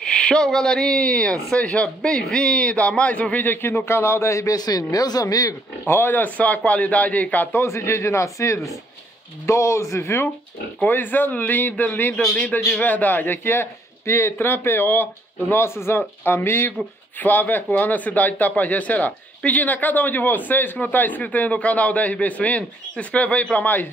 Show, galerinha! Seja bem-vinda a mais um vídeo aqui no canal da RB Suíno. Meus amigos, olha só a qualidade aí, 14 dias de nascidos, 12, viu? Coisa linda, linda, linda de verdade. Aqui é Pietran P.O., dos nossos amigos Flávio Herculano, na cidade de Itapajé, Será. Pedindo a cada um de vocês que não está inscrito aí no canal da RB Suíno, se inscreva aí para mais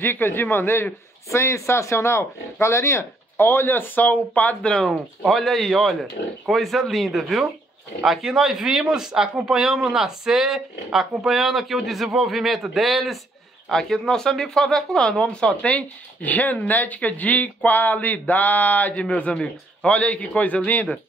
dicas de manejo sensacional. Galerinha, olha só o padrão. Olha aí, olha. Coisa linda, viu? Aqui nós vimos, acompanhamos nascer, acompanhando aqui o desenvolvimento deles. Aqui do nosso amigo Flávio Herculano. O homem só tem genética de qualidade, meus amigos. Olha aí que coisa linda.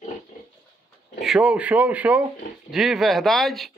Show, show, show. De verdade.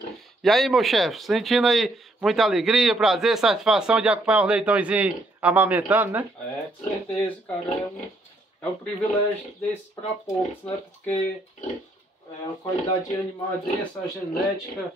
E aí, meu chefe, sentindo aí muita alegria, prazer, satisfação de acompanhar os leitõezinhos amamentando, né? É, com certeza, cara. É um, privilégio desse para poucos, né? Porque é, a qualidade de animal desse, a genética,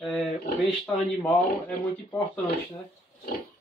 é, o bem-estar animal é muito importante, né?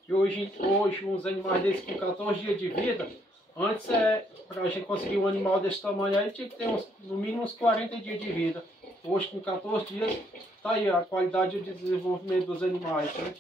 E hoje, hoje, uns animais desses com 14 dias de vida, antes, é, para a gente conseguir um animal desse tamanho aí, tinha que ter uns, no mínimo uns 40 dias de vida. Hoje, com 14 dias, tá aí a qualidade de desenvolvimento dos animais, né?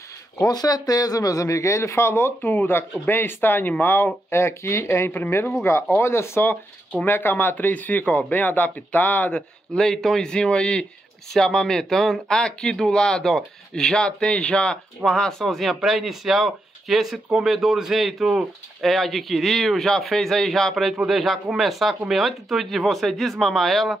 Com certeza, meus amigos. Ele falou tudo. O bem-estar animal é aqui é em primeiro lugar. Olha só como é que a matriz fica, ó, bem adaptada, leitõezinho aí se amamentando. Aqui do lado, ó, já tem já uma raçãozinha pré-inicial que esse comedourozinho aí tu é, adquiriu, já fez aí já para ele poder já começar a comer antes de você desmamar ela.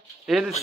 Eles...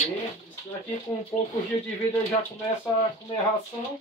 Aqui com poucos dias de vida já começa a comer ração.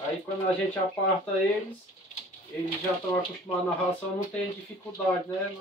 Aí quando a gente aparta eles, eles já estão acostumados na ração, não tem dificuldade né,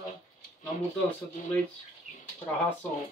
na, na mudança do leite para ração.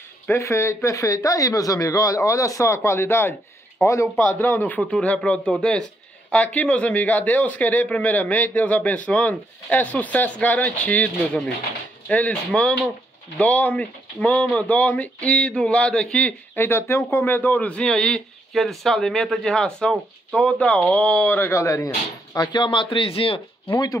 Perfeito, perfeito. Aí, meus amigos, olha, olha só a qualidade. Olha o padrão do futuro reprodutor desse. Aqui, meus amigos, a Deus querer primeiramente, Deus abençoando, é sucesso garantido, meus amigos. Eles mamam, dormem, mamam, dormem e do lado aqui ainda tem um comedourozinho aí que ele se alimenta de ração toda hora, galerinha. Aqui é uma matrizinha muito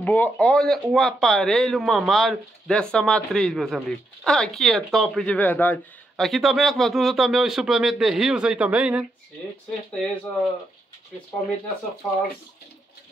boa. Olha o aparelho mamário dessa matriz, meus amigos. Aqui é top de verdade. Aqui também a Clantusa também é o suplemento de rios aí também, né? Sim, com certeza principalmente nessa fase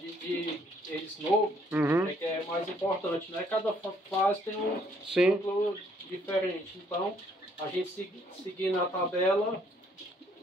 de, de eles novos, uhum. é que é mais importante, né? Cada fase tem um Sim. ciclo diferente. Então, a gente seguindo a tabela,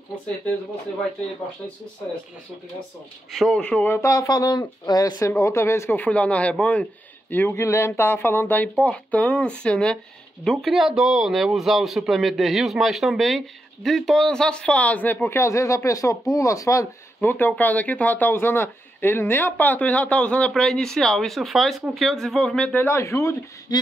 com certeza você vai ter bastante sucesso na sua criação. Show, show. Eu tava falando, é, outra vez que eu fui lá na Rebanho, e o Guilherme tava falando da importância, né? Do criador, né? Usar o suplemento de rios, mas também de todas as fases, né? Porque às vezes a pessoa pula as fases. No teu caso aqui, tu já está usando, a, ele nem a parte, ele já está usando a pré-inicial. Isso faz com que o desenvolvimento dele ajude e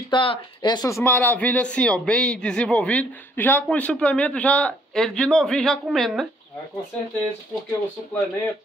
tá essas maravilhas assim, ó, bem desenvolvido, já com os suplementos, já, ele de novinho já comendo, né? Ah, com certeza, porque o suplemento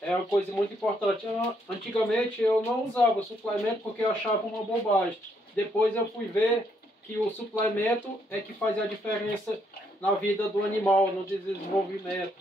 é uma coisa muito importante. Eu, antigamente eu não usava suplemento porque eu achava uma bobagem. Depois eu fui ver que o suplemento é que faz a diferença na vida do animal, no desenvolvimento.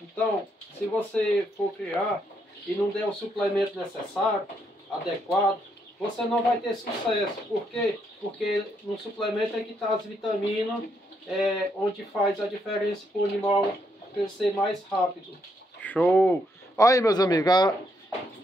Então, se você for criar e não der o suplemento necessário, adequado, você não vai ter sucesso. Por quê? Porque no suplemento é que está as vitaminas, é, onde faz a diferença para o animal crescer mais rápido. Show! Aí, meus amigos, a,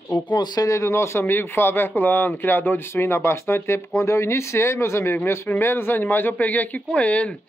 o conselho é do nosso amigo Flávio Herculano, criador de suíno há bastante tempo. Quando eu iniciei, meus amigos, meus primeiros animais eu peguei aqui com ele.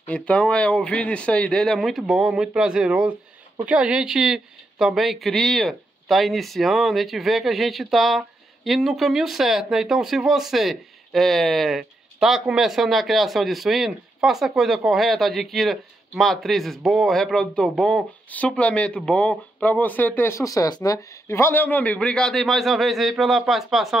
Então, é, ouvir isso aí dele é muito bom, muito prazeroso. Porque a gente também cria, está iniciando, a gente vê que a gente está indo no caminho certo, né? Então, se você está é, começando na criação de suíno, faça a coisa correta, adquira matrizes boas, reprodutor bom, suplemento bom, para você ter sucesso, né? E valeu, meu amigo. Obrigado aí mais uma vez aí pela participação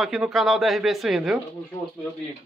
aqui no canal da RB Suíno, viu? Tamo junto, meu amigo.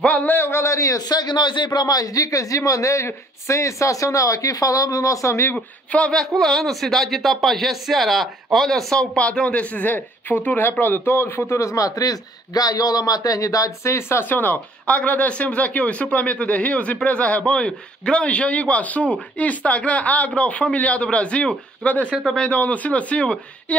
Valeu, galerinha! Segue nós aí para mais dicas de manejo sensacional. Aqui falamos do nosso amigo Flávio Herculano, cidade de Itapajé, Ceará. Olha só o padrão desses futuro reprodutor, futuras matrizes, gaiola, maternidade, sensacional. Agradecemos aqui o Suplemento de Rios, Empresa Rebanho, Granja Iguaçu, Instagram Agrofamiliar do Brasil. Agradecer também a dona Lucila Silva e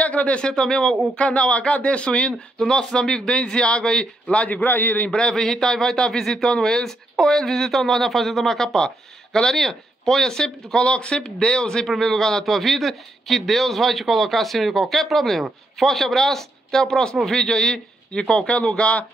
agradecer também o, canal HD Suíno dos nossos amigos Denis e Água aí, lá de Graíra. Em breve a gente vai estar visitando eles ou eles visitando nós na Fazenda Macapá. Galerinha, ponha sempre, coloque sempre Deus em primeiro lugar na tua vida, que Deus vai te colocar acima de qualquer problema. Forte abraço, até o próximo vídeo aí, de qualquer lugar,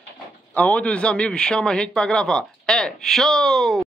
aonde os amigos chamam a gente para gravar. É show!